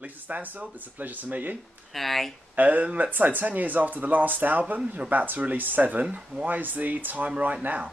Lisa Stansfield, it's a pleasure to meet you. Hi. Um, so, 10 years after the last album, you're about to release seven. Why is the time right now?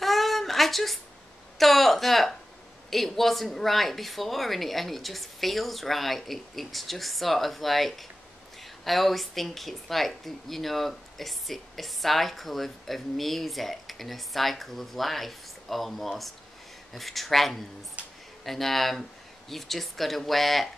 Um, I just thought that it wasn't right before, and it and it just feels right. It, it's just sort of like I always think it's like the, you know a, a cycle of, of music and a cycle of life almost of trends, and um, you've just got to wait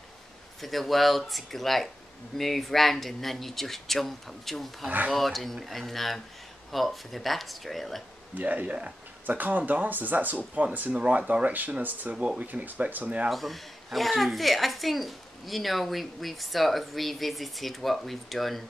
for the world to like move round, and then you just jump jump on board and and um, hope for the best, really. Yeah, yeah. So, Can't Dance, does that sort of point us in the right direction as to what we can expect on the album? How yeah, would I, you... thi- I think you know we we've sort of revisited what we've done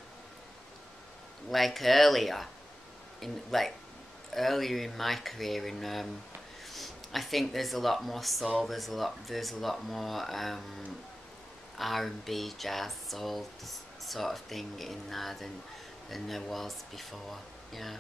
like earlier in like earlier in my career and um, I think there's a lot more soul there's a lot there's a lot more um, R&B jazz soul sort of thing in there than than there was before yeah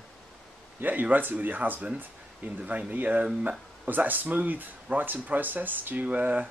Yeah, you wrote it with your husband, Ian Devaney. Um, was that a smooth writing process? Do you... Uh...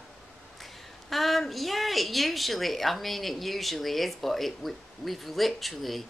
Um, yeah, it usually, I mean, it usually is, but it we, we've literally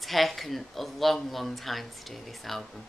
taken a long, long time to do this album.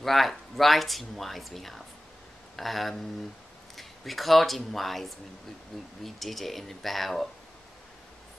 Right, writing wise, we have. Um, recording wise, we, we, we, did it in about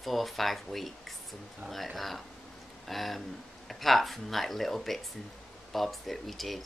four or five weeks, something like that. Um, apart from like little bits and bobs that we did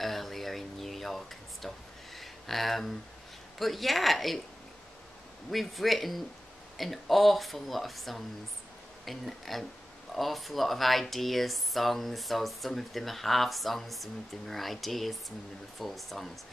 earlier in New York and stuff. Um, but yeah, it, we've written an awful lot of songs and an awful lot of ideas, songs. So some of them are half songs, some of them are ideas, some of them are full songs.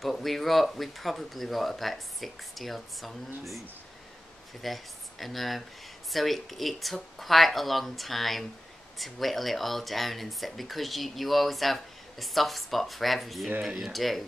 But we wrote, we probably wrote about sixty odd songs Jeez. for this, and um, so it it took quite a long time to whittle it all down and set because you you always have a soft spot for everything Yeah, that you yeah. do.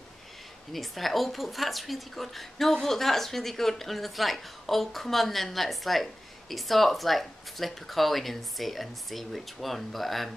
And it's like, oh, but that's really good. No, but that's really good. And it's like, oh, come on then, let's like, it's sort of like flip a coin and see and see which one. But um,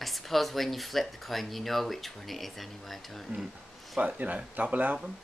I suppose when you flip the coin, you know which one it is anyway, don't you? But, you know, double album?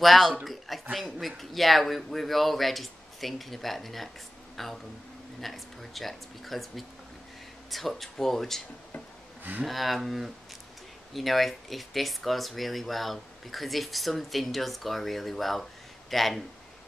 Well, consider? I think we, yeah, we we're already thinking about the next album, the next project because we touch wood. Um, you know, if if this goes really well, because if something does go really well, then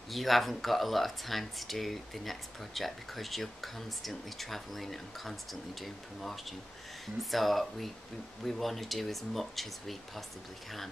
you haven't got a lot of time to do the next project because you're constantly traveling and constantly doing promotion. Mhm. So we, we, we want to do as much as we possibly can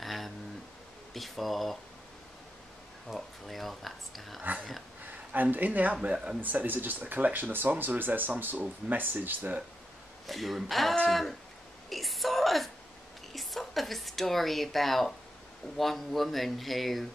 um, before hopefully all that starts. Yeah. And in the album, I mean, is it just a collection of songs, or is there some sort of message that, that you're imparting? Um, it's sort of it's sort of a story about one woman who,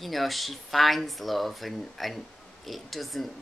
you know, she finds love and and it doesn't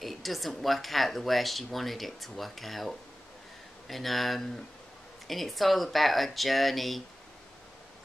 it doesn't work out the way she wanted it to work out, and um, and it's all about her journey,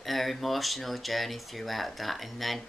her emotional journey throughout that, and then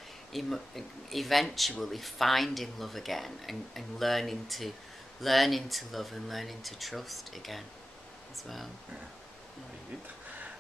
eventually finding love again and, and learning to learning to love and learning to trust again as well. Good.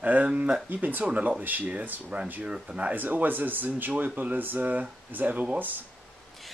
Um, you've been touring a lot this year, sort of around Europe and that. Is it always as enjoyable as uh, as it ever was?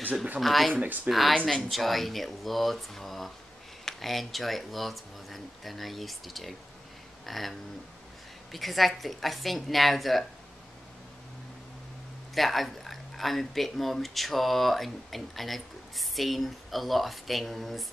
Is it becoming a different I'm, experience? I'm enjoying it loads more. I enjoy it loads more than, than I used to do. Um, because I, th- I think now that that I've, I'm a bit more mature and, and, and I've seen a lot of things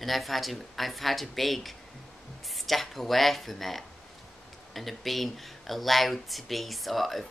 and I've had a, I've had a big step away from it and have been allowed to be sort of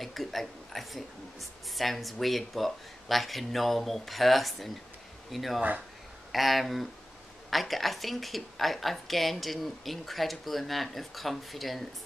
a good I, I think it sounds weird but like a normal person you know? Um, I, I think it, I, I've gained an incredible amount of confidence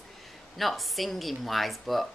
not singing wise but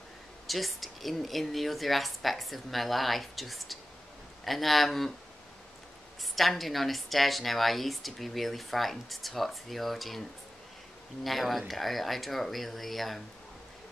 just in, in the other aspects of my life just and um standing on a stage now I used to be really frightened to talk to the audience. Now I, Really? I, I don't really um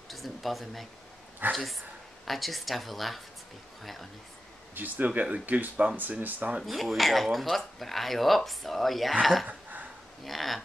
doesn't bother me. I just I just have a laugh to be quite honest Do you still get the goosebumps in your stomach before you go on? of course but I hope so yeah yeah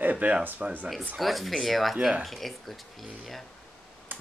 It'd be, I suppose. That it's good for you I yeah. think it is good for you yeah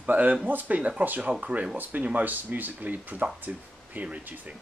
But um, what's been across your whole career? What's been your most musically productive period? Do you think?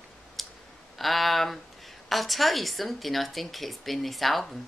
Um, I'll tell you something. I think it's been this album,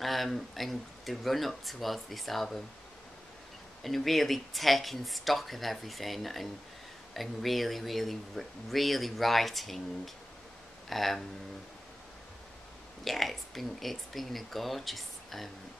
um, and the run up towards this album, and really taking stock of everything, and and really, really, really writing. Um, yeah, it's been it's been a gorgeous um,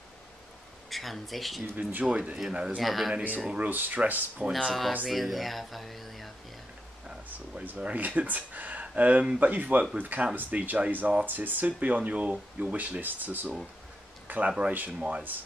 transition. You've enjoyed it, you know. There's Yeah, not been any really. sort of real stress points no, across I really the. Uh, have. I really have. Yeah. That's always very good. Um, but you've worked with countless DJs, artists. Who'd be on your, your wish list to sort of collaboration wise?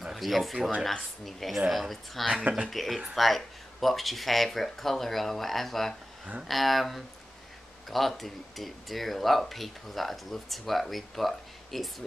You know, for God, the everyone asks me this Yeah. all the time, and you get, it's like, what's your favourite colour or whatever. Uh-huh. Um, God, there, there, there are a lot of people that I'd love to work with, but it's,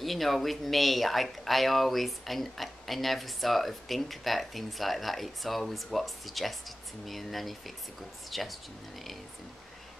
you know, with me, I, I always, and I, I never sort of think about things like that. It's always what's suggested to me, and then if it's a good suggestion, then it is, and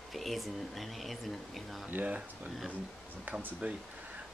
if it isn't, then it isn't, you know. Yeah, it doesn't, doesn't come to be.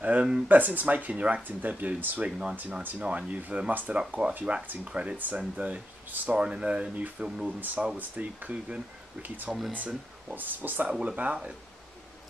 Um, but since making your acting debut in Swing 1999, you've uh, mustered up quite a few acting credits and uh, starring in a new film Northern Soul with Steve Coogan, Ricky Tomlinson. What's what's that all about,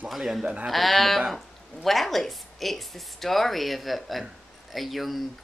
Lily, and, and how did it come Um, about? Well, it's it's the story of a, a, a young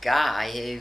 guy who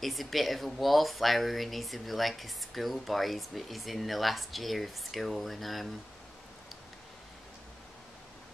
is a bit of a wallflower and he's a, like a schoolboy. He's, he's in the last year of school and um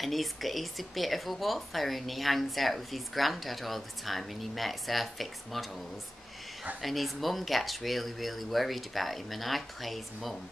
and he's he's a bit of a wallflower and he hangs out with his granddad all the time and he makes Airfix models and his mum gets really really worried about him and I play his mum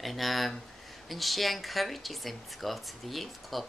and um and she encourages him to go to the youth club.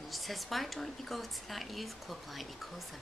And she says, "Why don't you go to that youth club like your cousin?"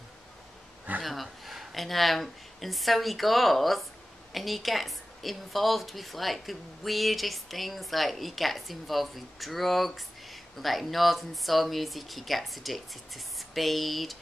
No, and um, and so he goes, and he gets involved with like the weirdest things. Like he gets involved with drugs, like northern soul music. He gets addicted to speed,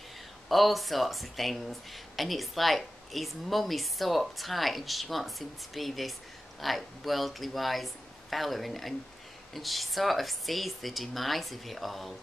all sorts of things, and it's like his mum is so uptight, and she wants him to be this like worldly wise fella, and and, and she sort of sees the demise of it all.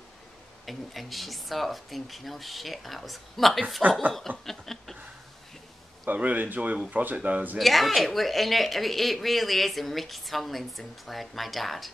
And, and she's sort of thinking, oh shit, that was my fault. But a really enjoyable project though. It? yeah, it, and it, it really is. And Ricky Tomlinson played my dad,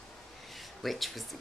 which was,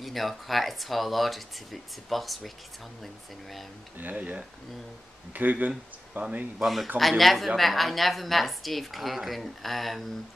you know, quite a tall order to to boss Ricky Tomlinson around. yeah, yeah. Mm. And Coogan, funny, won the comedy I never met I never met No? Steve Ah. Coogan um,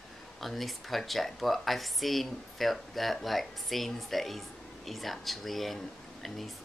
on this project, but I've seen that like scenes that he's he's actually in, and he's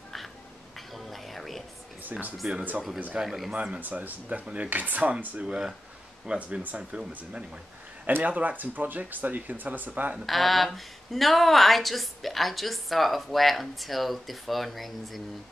hilarious. He seems to be on the top of his game at the moment, so it's definitely a good time to uh, well to be in the same film as him anyway. Any other acting projects that you can tell us about in the pipeline? Um, no, I just I just sort of wait until the phone rings and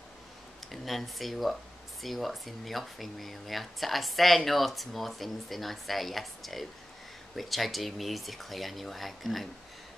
and then see what see what's in the offing. Really, I, t- I say no to more things than I say yes to, which I do musically anyway. Mm. I'm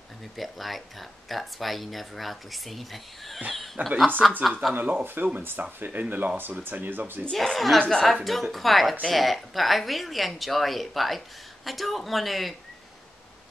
I'm a bit like that. That's why you never hardly see me. no, but you seem to have done a lot of filming stuff in the last sort of ten years. Obviously, yeah, I've, I've taken a done quite a bit, but I really enjoy it. But I I don't want to,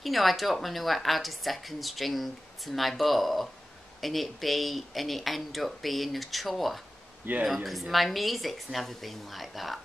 you know, I don't want to add a second string to my bow, and it be and it end up being a chore. Yeah, yeah, Because yeah. my music's never been like that,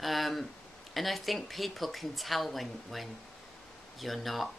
um, and I think people can tell when when you're not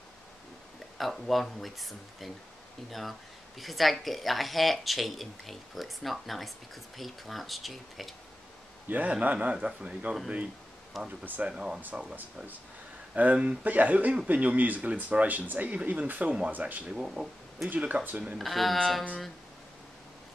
at one with something, you know. Because I, get- I hate cheating people. It's not nice because people aren't stupid. Yeah, no, no, definitely. You've got to Mm. be 100% heart and soul, I suppose. Um, but yeah, who, who have been your musical inspirations, even, even film wise, actually? What, what, who do you look up to in, in the film sense? Um,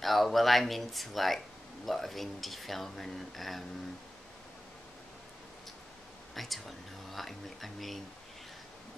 oh well, I'm into like a lot of indie film and um, I don't know. I mean, I mean,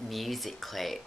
musically,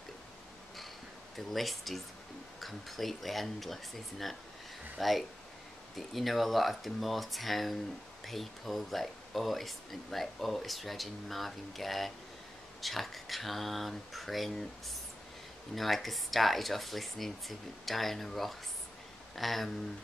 the list is completely endless, isn't it? Like, the, you know, a lot of the Motown people, like Otis, like Otis Redding, Marvin Gaye, Chaka Khan, Prince. You know, I just started off listening to Diana Ross, um,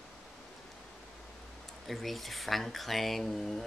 Aretha Franklin,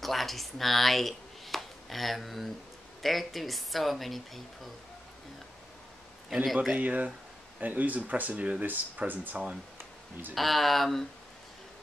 Gladys Knight. Um, there, there was so many people. Yeah. Anybody, uh, who's impressing you at this present time, Music. Um,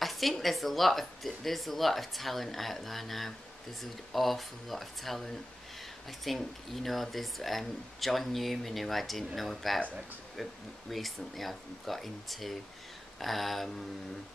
I think there's a lot of there's a lot of talent out there now. there's an awful lot of talent. I think you know there's um, John Newman who I didn't know about recently. I've got into. Um,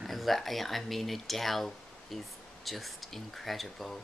I, Mhm. I, I mean Adele is just incredible.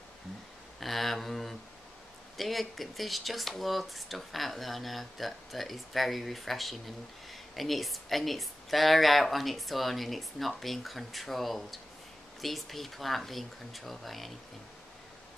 Um, there, there's just loads of stuff out there now that, that is very refreshing and and it's and it's there out on its own and it's not being controlled. These people aren't being controlled by anything.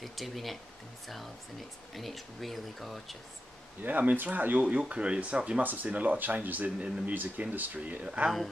They're doing it themselves and it's and it's really gorgeous. Yeah, I mean, throughout your, your career itself, you must have seen a lot of changes in, in the music industry. How, Mm.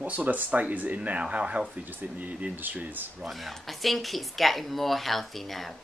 What sort of state is it in now? How healthy do you think the, the industry is right now? I think it's getting more healthy now,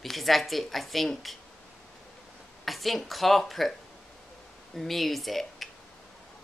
because I think I think I think corporate music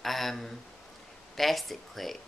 um, basically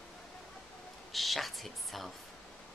shat itself.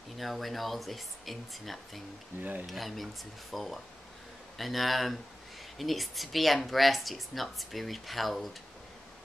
You know when all this internet thing Yeah, yeah. came into the fore, and um, and it's to be embraced. It's not to be repelled,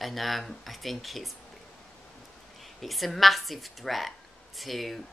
and um, I think it's it's a massive threat to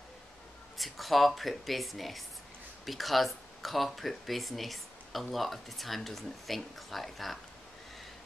to corporate business because corporate business a lot of the time doesn't think like that.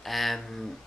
Um,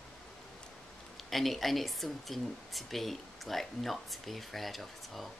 and it and it's something to be like not to be afraid of at all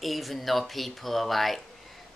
even though people are like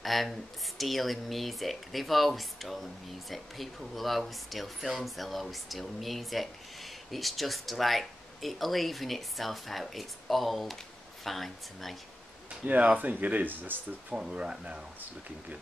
um, stealing music, they've always stolen music. People will always steal films. They'll always steal music. It's just like it'll even itself out. It's all fine to me. Yeah, I think it is. That's the point we're at now. It's looking good.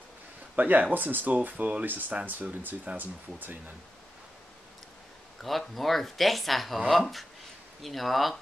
But yeah, what's in store for Lisa Stansfield in 2014 then? God, more of this, I hope. You know,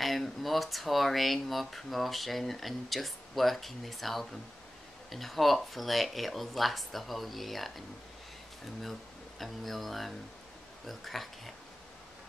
um, more touring, more promotion, and just working this album. And hopefully it'll last the whole year, and and we'll and we'll um, we'll crack it.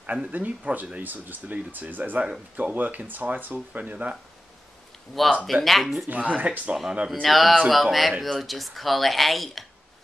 And the new project that you sort of just alluded to, is that, has that got a working title for any of that? What the next new- one? The next one, I know, No, well maybe ahead. we'll just call it eight.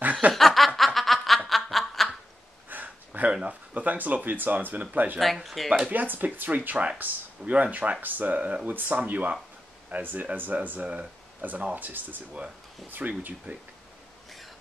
Fair enough. But thanks a lot for your time. It's been a pleasure. Thank you. But if you had to pick three tracks your own tracks uh, would sum you up as a, as a, as a as an artist, as it were, what three would you pick?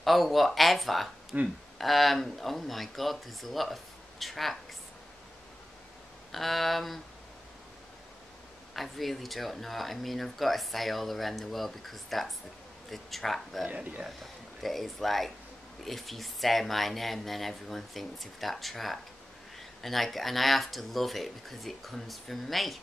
Oh, whatever. Mm. Um, oh my god, there's a lot of tracks. Um, I really don't know. I mean, I've got to say all around the world because that's the, the track that yeah, yeah, that is like, if you say my name, then everyone thinks of that track, and I and I have to love it because it comes from me.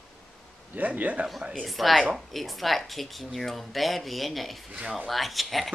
Yeah, yeah. Well, it's, It's like song. it's like kicking your own baby, is it? If you don't like it.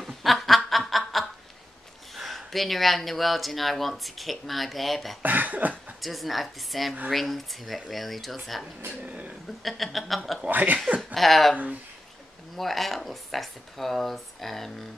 Been around the world and I want to kick my baby. Doesn't have the same ring to it, really, does it? Not quite. Um, what else? I suppose. Um,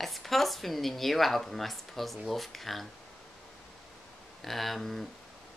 I suppose from the new album, I suppose Love Can. Um,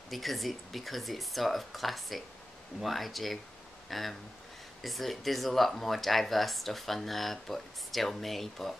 because it because it's sort of classic what I do. Um, there's a, there's a lot more diverse stuff on there, but it's still me. But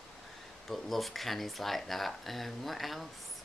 but Love Can is like that. Um, what else?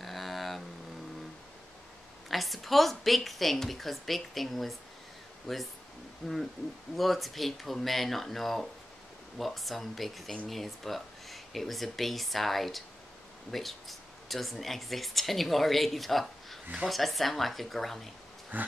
Um, I suppose Big Thing because Big Thing was was loads of people may not know what song Big Thing is, but it was a B side, which doesn't exist anymore either. God, I sound like a granny.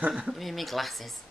Give me my glasses.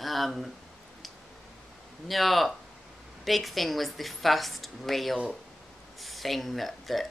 Um, no, Big Thing was the first real thing that that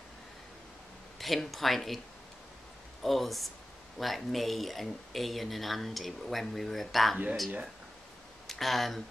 pinpointed us, like me and Ian and Andy, when we were a band yeah, yeah. um,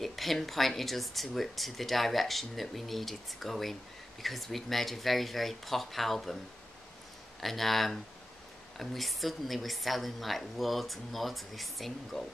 it pinpointed us to to the direction that we needed to go in because we'd made a very very pop album, and um, and we suddenly were selling like loads and loads of this single,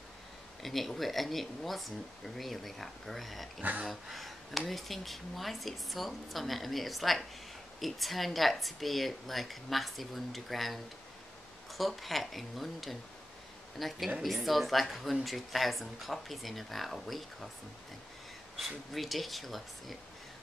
and it and it wasn't really that great, you know. and we were thinking, why is it sold so much? I mean, it was like it turned out to be a, like a massive underground club hit in London. And I think Yeah, we yeah, sold yeah. like a hundred thousand copies in about a week or something. Which is ridiculous. It,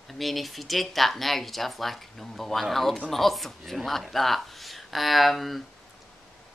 I mean, if you did that now, you'd have like a number one Oh, album or something Yeah. like that. Um,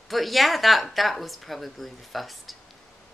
but yeah, that that was probably the first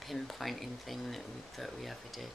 pinpointing thing that we that we ever did.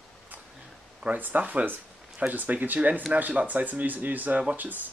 Great stuff. Well, it's Pleasure speaking to you. Anything else you'd like to say to Music News uh, watchers?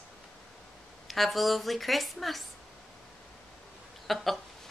Have a lovely Christmas.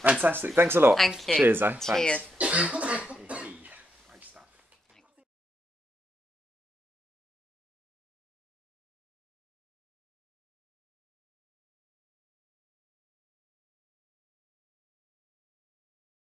Fantastic. Thanks a lot. Thank you. Cheers, eh? Cheers.